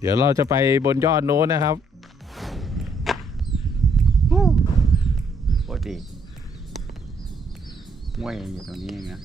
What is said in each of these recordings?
เดี๋ยวเราจะไปบนยอดโน้นนะครับโคตรดีห้วยอยู่ตรงนี้เองนะ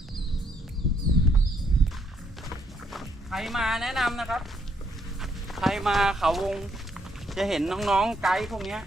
ใครมาแนะนำนะครับ ใครมาเขาวง จะเห็นน้องๆไกด์พวกเนี้ย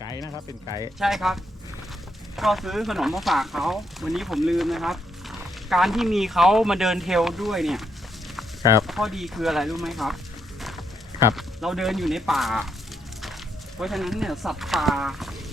ไกด์นะครับ เป็นไกด์ใช่ครับ ก็ซื้อขนมมาฝากเขา วันนี้ผมลืมนะครับ การที่มีเขามาเดินเทรลด้วยเนี่ย ครับ ข้อดีคืออะไรรู้ไหมครับครับ เราเดินอยู่ในป่า เพราะฉะนั้นเนี่ยสัตว์ป่า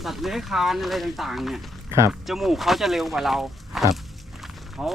สัตว์เลื้อยคลานอะไรต่างๆ เนี่ย ครับ จมูกเขาจะเร็วกว่าเราครับ เขา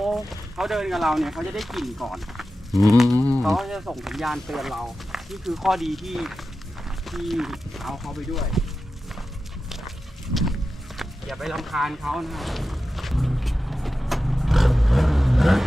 เขาเดินกับเราเนี่ยเขาจะได้กลิ่นก่อน อืมเขาจะส่งสัญญาณเตือนเรา นี่คือข้อดีที่ที่เอาเขาไปด้วย อย่าไปรำคาญเขานะครับ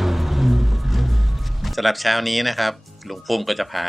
สำหรับเช้านี้นะครับลุงพุ่มก็จะพา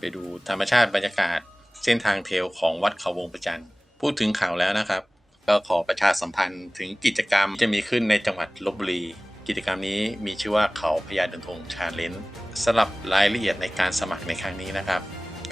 ไปดูธรรมชาติบรรยากาศ เส้นทางเทลของวัดเขาวงประจันพูดถึงข่าวแล้วนะครับ ก็ขอประชาสัมพันธ์ถึงกิจกรรมจะมีขึ้นในจังหวัดลบบุรี กิจกรรมนี้มีชื่อว่าเขาพญาเดินทงชาเลนจ์สำหรับรายละเอียดในการสมัครในครั้งนี้นะครับ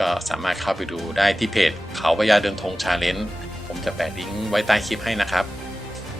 ก็สามารถเข้าไปดูได้ที่เพจเขาพญาเดินทงชาเลนจ์ผมจะแปะลิงก์ไว้ใต้คลิปให้นะครับ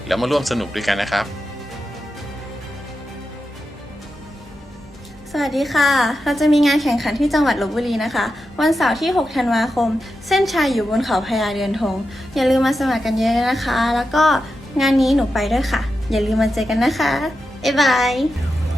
แล้วมาร่วมสนุกด้วยกันนะครับ สวัสดีค่ะ เราจะมีงานแข่งขันที่จังหวัดลบบุรีนะคะ วันเสาร์ที่ 6 ธันวาคม เส้นชัยอยู่บนเขาพญาเดือนธงอย่าลืมมาสมัครกันเยอะนะคะ แล้วก็งานนี้หนูไปด้วยค่ะ อย่าลืมมาเจอกันนะคะบ๊ายบาย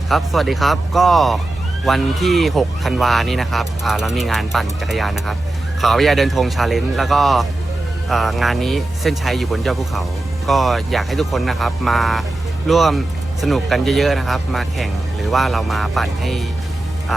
ครับ สวัสดีครับ ก็วันที่ 6 ธันวานี้นะครับอ่าเรามีงานปั่นจักรยานนะครับ เขาวิทยาเดินธงชาเลนจ์ แล้วก็อ่างานนี้เส้นชัยอยู่บนยอดภูเขา ก็อยากให้ทุกคนนะครับมาร่วม สนุกกันเยอะๆนะครับ มาแข่งหรือว่าเรามาปั่นให้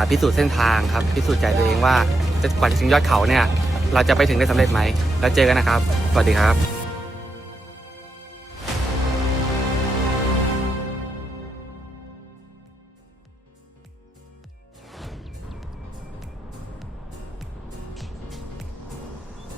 พิสูจน์เส้นทางครับพิสูจน์ใจตัวเองว่าจะกว่าจะถึงยอดเขาเนี่ย เราจะไปถึงได้สำเร็จไหมแล้วเจอกันนะครับ สวัสดีครับ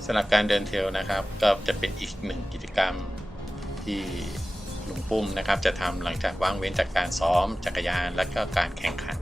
สำหรับการเดินเทรลนะครับ ก็จะเป็นอีกหนึ่งกิจกรรมที่ ลุงปุ้มนะครับจะทำหลังจากว่างเว้นจากการซ้อมจักรยาน และก็การแข่งขัน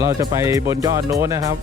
ยวเราจะไปบนยอดโน้นนะครับ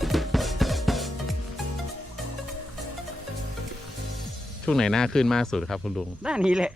ช่วงไหนหน้าขึ้นมากสุดครับคุณลุงหน้านี้แหละ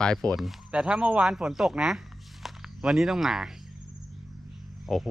ปลายฝน แต่ถ้าเมื่อวานฝนตกนะ วันนี้ต้องมา โอ้โห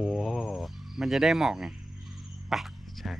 มันจะได้หมอกไงใช่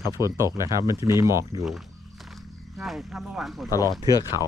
ครับฝนตกนะครับ มันจะมีหมอกอยู่ ใช่ ถ้าเมื่อวานฝนตก ตลอดเทือกเขา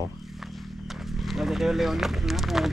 เราจะเดินเร็วนิดนึงนะภูมิ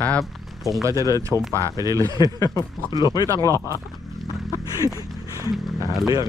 ครับ ผมก็จะเดินชมป่าไปเรื่อยๆ คุณลุงไม่ต้องรอหาเรื่อง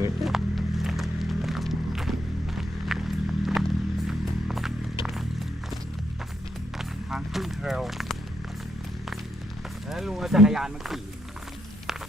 ทางขึ้นเทรลแล้วลุงเอาจักรยานมาขี่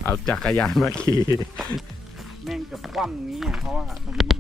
เอาจักรยานมาขี่แม่งเกือบคว่ำตรงนี้อะเพราะว่าตรงนี้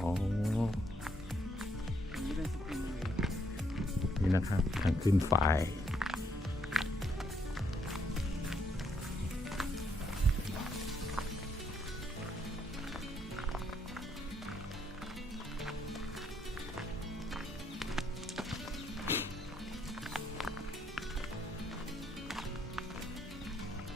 อ๋อ นี่นะครับทางขึ้นไฟ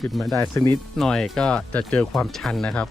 ขึ้นมาได้สักนิดหน่อยก็จะเจอความชันนะครับ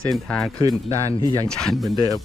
เส้นทางขึ้นด้านที่ยังชันเหมือนเดิม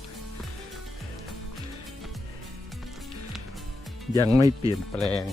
ยังไม่เปลี่ยนแปลง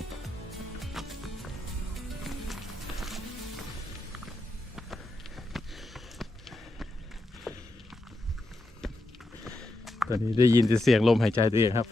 ตอนนี้ได้ยินเสียงลมหายใจตัวเองครับ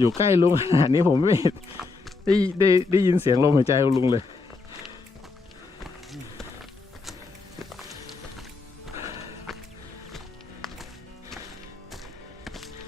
อยู่ใกล้ลุงขนาดนี้ผมไม่ได้ได้ได้ยินเสียงลมหายใจของลุงเลย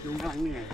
ลุงกำลังเหนื่อย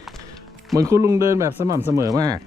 เหมือนคุณลุงเดินแบบสม่ำเสมอมาก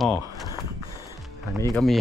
อ๋อทางนี้ก็มี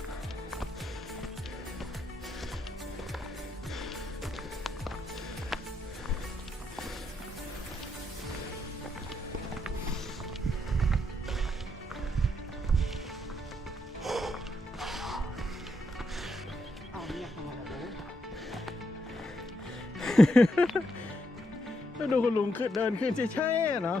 ก็ดูคุณลุงขึ้นเดินขึ้นเฉยๆเนาะ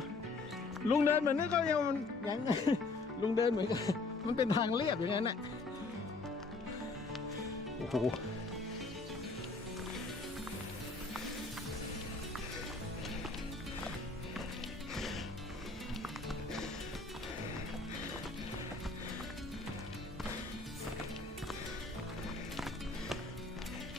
ลุงเดินเหมือนก็ยังยังลุงเดินเหมือนกันมันเป็นทางเรียบอย่างนั้นแหละโอ้โห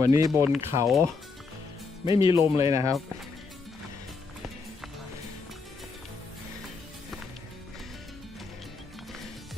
วันนี้บนเขาไม่มีลมเลยนะครับ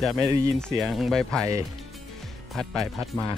จะไม่ได้ยินเสียงใบไผ่พัดไปพัดมา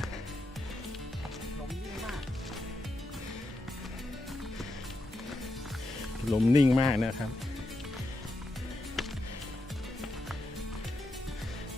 ลมนิ่งมากลมนิ่งมากนะครับ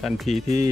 ทันทีที่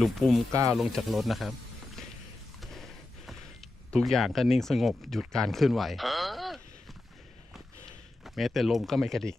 ลุงปุ่มก้าวลงจากรถนะครับ ทุกอย่างก็นิ่งสงบหยุดการเคลื่อนไหว แม้แต่ลมก็ไม่กระดิก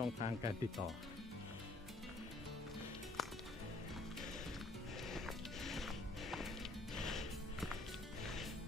ช่องทางการติดต่อ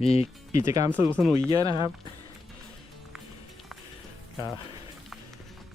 มีกิจกรรมสนุกสนุกๆอีกเยอะนะครับ ก็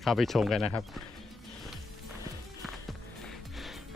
เข้าไปชมกันนะครับ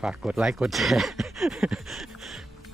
ฝากกดไลค์กดแชร์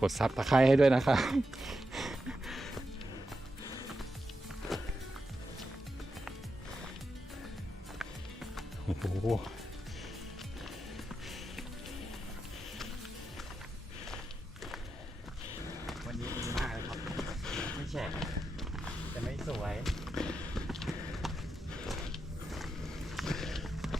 กดซับตะไคร้ให้ด้วยนะครับ โอ้โหวันนี้ดีมากเลยครับ ไม่แฉะแต่ไม่สวย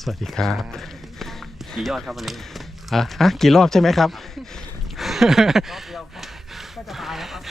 สวัสดีครับกี่ยอดครับวันนี้อะฮะกี่รอบใช่ไหมครับ รอบเดียวครับก็จะตายแล้วครับ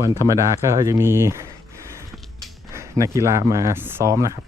วันธรรมดาก็ยังมีนักกีฬามาซ้อมนะครับ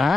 ฮะ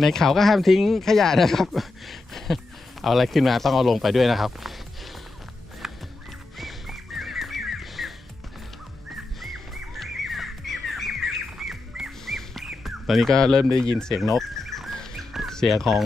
ในเขาก็ห้ามทิ้งขยะนะครับ เอาอะไรขึ้นมาต้องเอาลงไปด้วยนะครับ ตอนนี้ก็เริ่มได้ยินเสียงนก เสียงของ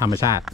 ธรรมชาติ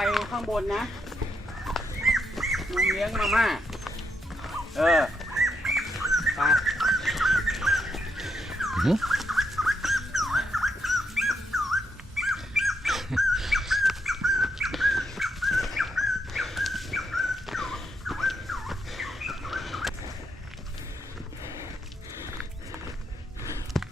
ไปข้างบนนะลุงเลี้ยงมาม่า เออ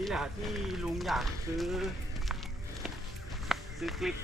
นี่แหละที่ลุงอยากซื้อ ซื้อคลิป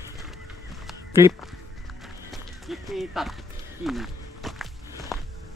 คลิปคลิปที่ตัดกิ่ง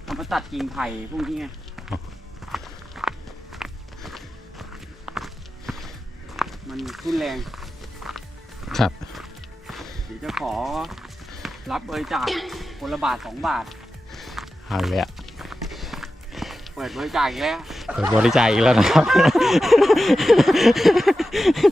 เอามาตัดกิ่งไผ่พวกนี้ไงมันทุนแรงครับเดี๋ยวจะขอรับบริจาคคนละบาทสองบาทเอาอีกแล้วเปิดบริจาคอีกแล้ว เปิดบริจาคอีกแล้วนะครับ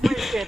ไม่เก็ด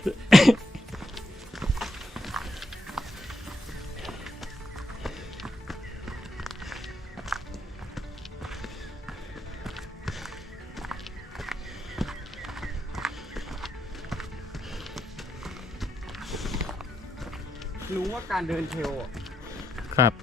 รู้ว่าการเดินเทรลอะครับ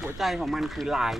หัวใจของมันคือลาย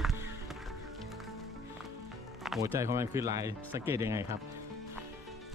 หัวใจของมันคือลายสังเกตยังไงครับ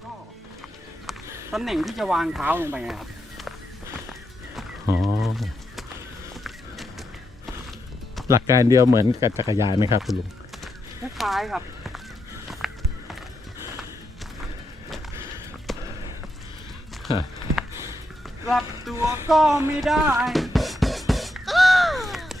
ก็ตำแหน่งที่จะวางเท้าลงไปไงครับ อ๋อ หลักการเดียวเหมือนกับจักรยานไหมครับ คุณลุง คล้ายๆครับฮะกลับตัวก็ไม่ได้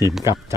หินกลับใจ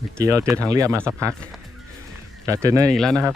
เมื่อกี้เราเจอทางเรียบมาสักพักเราเจอเนินอีกแล้วนะครับ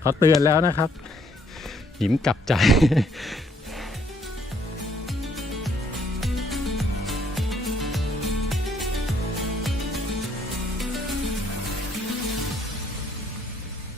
เขาเตือนแล้วนะครับ หินกลับใจ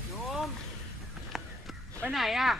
โยมไปไหนอะ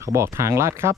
เขาบอกทางลาดครับ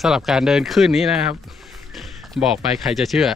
สำหรับการเดินขึ้นนี้นะครับ บอกไปใครจะเชื่อ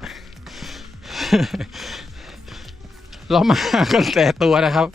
เรามากันแต่ตัวนะครับ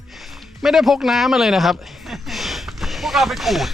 ไม่ได้พกน้ำมาเลยนะครับ พวกเราไปขูด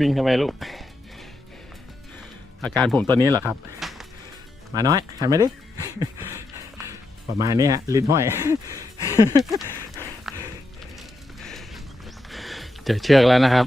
วิ่งทำไมลูก อาการผมตัวนี้เหรอครับ มาน้อยหันมาดิ ประมาณนี้ฮะ ลิ้นห้อย เจอเชือกแล้วนะครับ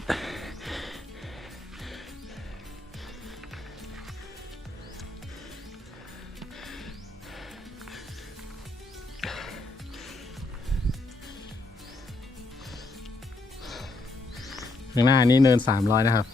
างหน้านี้เนินสามร้อยนะครับ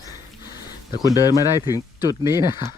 แต่คุณเดินมาได้ถึงจุดนี้นะครับ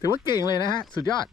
ถือว่าเก่งเลยนะฮะ สุดยอด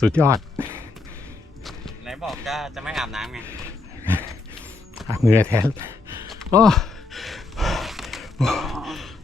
สุดยอด ไหนบอกจะจะไม่อาบน้ำไงอาบเหงื่อแทน โอ้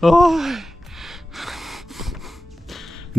โอ้ย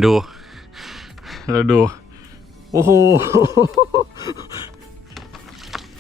ดู เราดู โอ้โห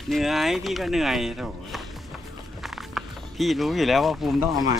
เหนื่อยพี่ก็เหนื่อยโถพี่รู้อยู่แล้วว่าภูมิต้องเอามา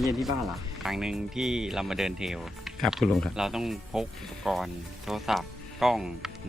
เรียนที่บ้านเหรอครั้งหนึ่งที่เรามาเดินเทรลครับคุณลุงครับ เราต้องพกอุปกรณ์ โทรศัพท์ กล้อง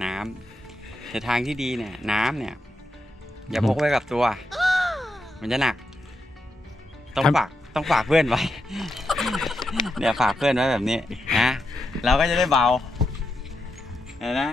น้ำ แต่ทางที่ดีเนี่ย น้ำเนี่ย อย่าพกไว้กับตัว มันจะหนัก ต้องครับฝากต้องฝากเพื่อนไว้ เนี่ยฝากเพื่อนไว้แบบนี้นะเราก็จะได้เบาเห็นนะ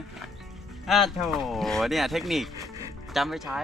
อ้าโถเนี่ยเทคนิคจำไปใช้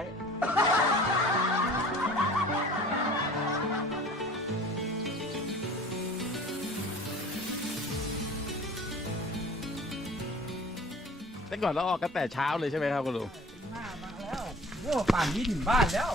แต่ก่อนเราออกกันแต่เช้าเลยใช่ไหมครับคุณลุงมาแล้วโอ้ป่านนี้ถึงบ้านแล้ว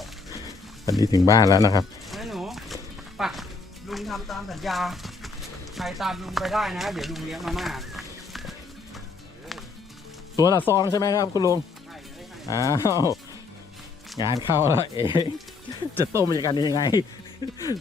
วันนี้ถึงบ้านแล้วนะครับนะหนูปะลุงทำตามสัญญา ใครตามลุงไปได้นะ เดี๋ยวลุงเลี้ยงมาม่าตัวละซองใช่ไหมครับคุณลุงให้เลยให้อ้าวงานเข้าแล้วเองจะต้มอย่างกันยังไง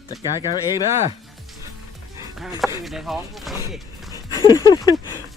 จัดการกันเองนะให้มันอืดในท้องพวกนี้อีกปิงเนี่ย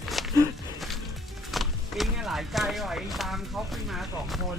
หลายใจว่ะเองตามเขาขึ้นมาสองคน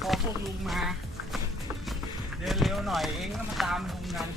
พอพวกลุงมา เดินเร็วหน่อยเองก็มาตามลุงกัน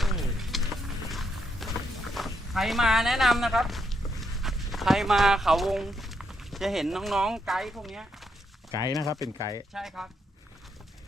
เออใครมาแนะนำนะครับ ใครมาเขาวง จะเห็นน้องๆไกด์พวกเนี้ย ไกด์นะครับเป็นไกด์ใช่ครับ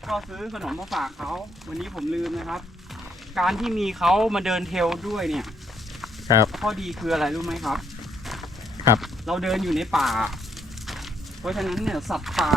ก็ซื้อขนมมาฝากเขา วันนี้ผมลืมนะครับ การที่มีเขามาเดินเทรลด้วยเนี่ย ครับ ข้อดีคืออะไรรู้ไหมครับครับ เราเดินอยู่ในป่า เพราะฉะนั้นเนี่ยสัตว์ป่า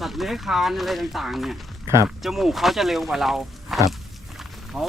สัตว์เลื้อยคลานอะไรต่างๆ เนี่ย ครับ จมูกเขาจะเร็วกว่าเราครับ เขา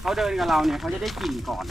เขาเดินกับเราเนี่ยเขาจะได้กลิ่นก่อน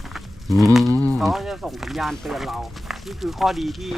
อืมเขาจะส่งสัญญาณเตือนเรา นี่คือข้อดีที่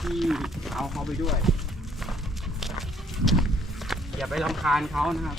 ที่เอาเขาไปด้วย อย่าไปรำคาญเขานะครับ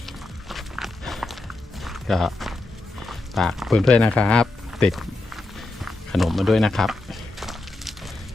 ก็ฝากเพื่อนๆนะครับ ติดขนมมาด้วยนะครับ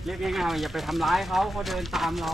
เรียกง่ายๆอย่าไปทำร้ายเขาเขาเดินตามเรา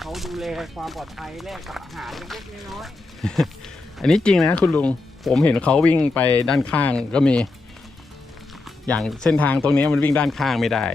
เขาดูแลความปลอดภัยแลกกับอาหารเล็กๆน้อยอันนี้จริงนะคุณลุง ผมเห็นเขาวิ่งไปด้านข้างก็มี อย่างเส้นทางตรงนี้มันวิ่งด้านข้างไม่ได้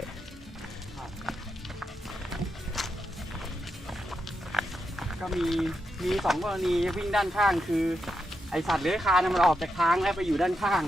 ๆก็มีมีสองกรณีวิ่งด้านข้างคือ ไอสัตว์เลื้อยคลานน่ะมันออกจากทางแล้วไปอยู่ด้านข้าง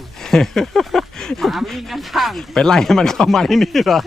หมามันวิ่งด้านข้างไปไล่ให้มันเข้ามาที่นี่เหรอ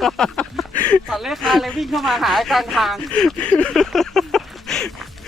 สัตว์เลื้อยคลานเลยวิ่งเข้ามาหากลางทาง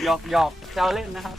หยอกหยอกเจ้าเล่นนะครับ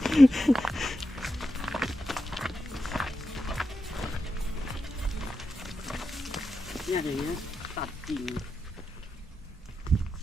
เนี่ยอย่างนี้ยตัดกิ่ง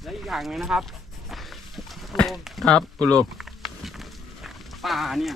แล้วอีกอย่างหนึงนะครับโอ้ครับคุณลุงป่าเนี่ย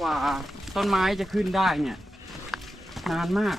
กว่าต้นไม้จะขึ้นได้เนี่ย นานมาก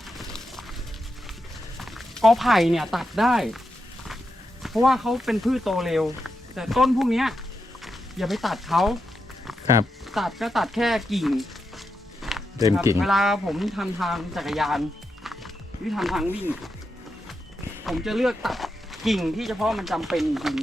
กอไผ่เนี่ยตัดได้ เพราะว่าเขาเป็นพืชโตเร็ว แต่ต้นพวกเนี้ย อย่าไปตัดเขาครับ ตัดก็ตัดแค่กิ่งเดินกิ่ง ครับเวลาผมทำทางจักรยานหรือทำทางวิ่ง ผมจะเลือกตัดกิ่งที่เฉพาะมันจำเป็นจริง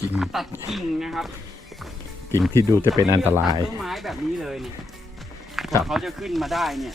กิ่ง ตัดกิ่งนะครับ กิ่งที่ดูจะเป็นอันตราย ต้นไม้แบบนี้เลยเนี่ยกครัว่าบเขาจะขึ้นมาได้เนี่ย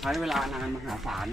ใช้เวลานานมหาศาล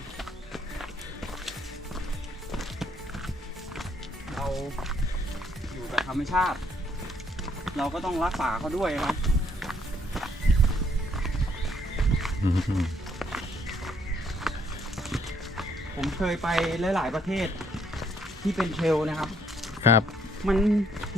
เราอยู่กับธรรมชาติ เราก็ต้องรักษาเขาด้วยครับอืมผมเคยไปหลาย ๆ ประเทศที่เป็นเทรลนะครับ ครับ มัน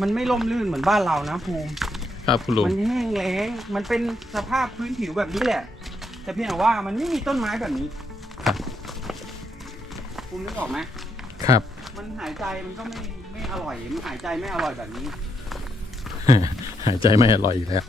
มันไม่ล่มลื่นเหมือนบ้านเรานะภูมิ ครับคุณลุง มันแห้งแล้ง มันเป็นสภาพพื้นผิวแบบนี้แหละ แต่เพียงแต่ว่ามันไม่มีต้นไม้แบบนี้ครับ ภูมินึกออกไหมครับ มันหายใจมันก็ไม่ไม่อร่อย มันหายใจไม่อร่อยแบบนี้ หายใจไม่อร่อยอีกแล้ว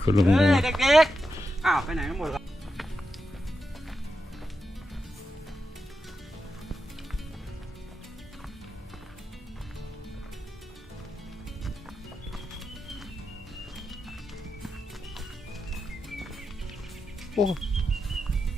คุณลุงเฮ้ยเด็กๆ อ้าวไปไหนกันหมดละ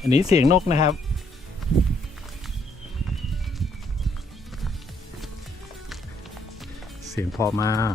อันนี้เสียงนกนะครับ เสียงพอมาก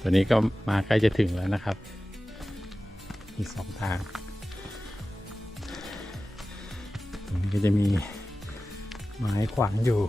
ตัวนี้ก็มาใกล้จะถึงแล้วนะครับ มีสองทางตรงนี้ก็จะมีไม้ขวางอยู่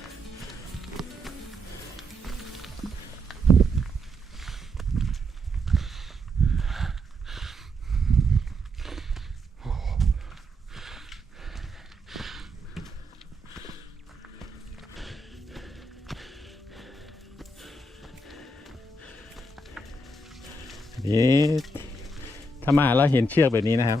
ถ้ามาแล้วเห็นเชือกแบบนี้นะครับ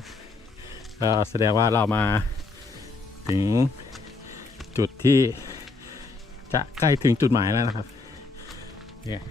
ก็แสดงว่าเรามาถึงจุดที่จะใกล้ถึงจุดหมายแล้วนะครับเนี่ย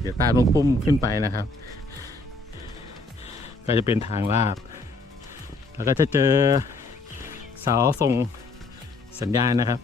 เดี๋ยวตามลงพุ่มขึ้นไปนะครับ ก็จะเป็นทางลาด แล้วก็จะเจอเสาส่งสัญญาณนะครับ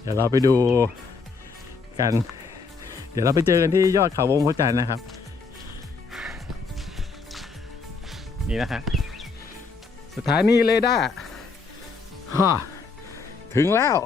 เดี๋ยวเราไปดู กัน เดี๋ยวเราไปเจอกันที่ยอดเขาวงพระจันทร์นะครับ นี่นะฮะสถานีเรดาร์ฮ่าถึงแล้ว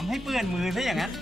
ทำให้เปื้อนมือซะอย่างนั้น